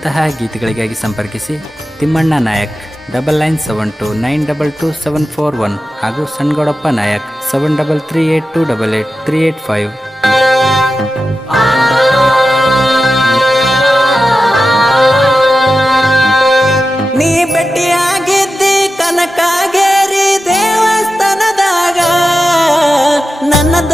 ಇಂತಹ ಗೀತೆಗಳಿಗಾಗಿ ಸಂಪರ್ಕಿಸಿ Thimmanna Nayak double nine seven two nine double two seven four one ಹಾಗೂ Sangowdappa Nayak seven double three eight two double eight three eight five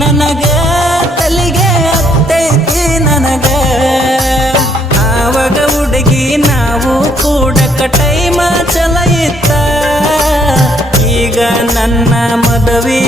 ನನಗ ತಲಿಗೆ ಅತ್ತೈತಿ ನನಗ. ಆವಾಗ ಹುಡುಗಿ ನಾವು ಕೂಡ ಕಟೈಮ ಚಲಯಿತ ಈಗ ನನ್ನ ಮದುವೆ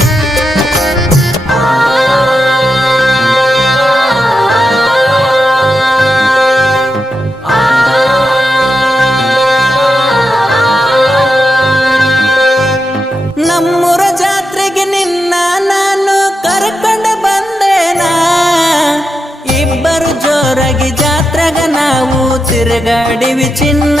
తిరగాడివి చిన్న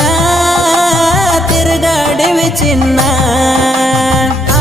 తిరగాడివి చిన్న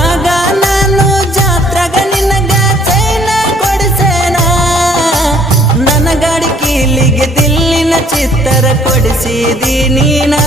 ಆಗ ನಾನು ಜಾತ್ರಾಗ ನಿನಗ ಚೈನ ಕೊಡಿಸೇನ. ನನ್ನ ಗಾಡಿ ಕೀಲಿಗೆ ದಿಲ್ಲಿನ ಚಿತ್ರ ಕೊಡಿಸಿದಿ ನೀನಾ.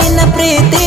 ನಿನ್ನ ಪ್ರೀತಿ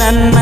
ನನ್ನ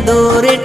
আদরের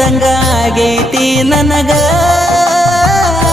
ಆಗದಂಗ ಆಗೈತಿ ನನಗ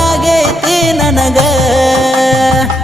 ಆಗೈತಿ ನನಗ.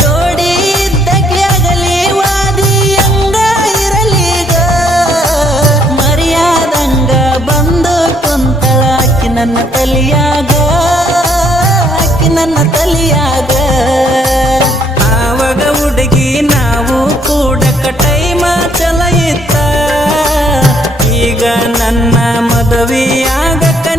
ಜೋಡಿ ಇದ್ದಕ್ಕೆ ಆಗಲಿ ವಾದಿ ಹಂಗ ಇರಲಿಗ ಮರ್ಯಾದಂಗ ಬಂದು ಕುಂತಳ ಅಕ್ಕಿ ನನ್ನ ತಲಿಯಾಗ ಅಕ್ಕಿ ನನ್ನ ತಲಿಯಾಗ.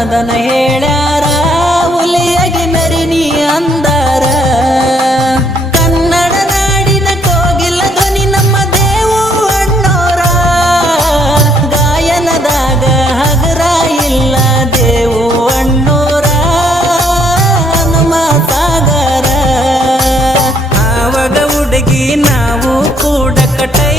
ಸಾಧನ ಹೇ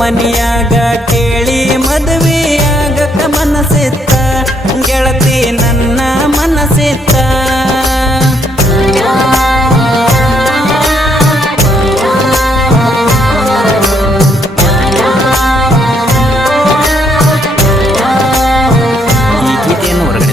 ಮನಿಯಾಗ ಕೇಳಿ ಮದುವೆಯಾಗಕ ಮನಸ್ಸಿತ್ತ ಗೆಳತಿ ನನ್ನ ಮನಸ್ಸಿತ್ತ.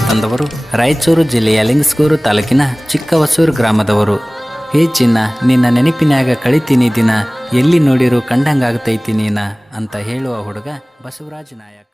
ತಂದವರು ರಾಯಚೂರು ಜಿಲ್ಲೆಯ ಲಿಂಗ್ಸ್ಗೂರು ತಾಲೂಕಿನ ಚಿಕ್ಕವಸೂರು ಗ್ರಾಮದವರು. ಹೇ ಚಿನ್ನ, ನಿನ್ನ ನೆನಪಿನ್ಯಾಗ ಕಳಿತೀನಿ ದಿನ, ಎಲ್ಲಿ ನೋಡಿರು ಕಂಡಂಗಾಗ್ತೈತಿ ನೀನ, ಅಂತ ಹೇಳುವ ಹುಡುಗ ಬಸವರಾಜ ನಾಯಕ್.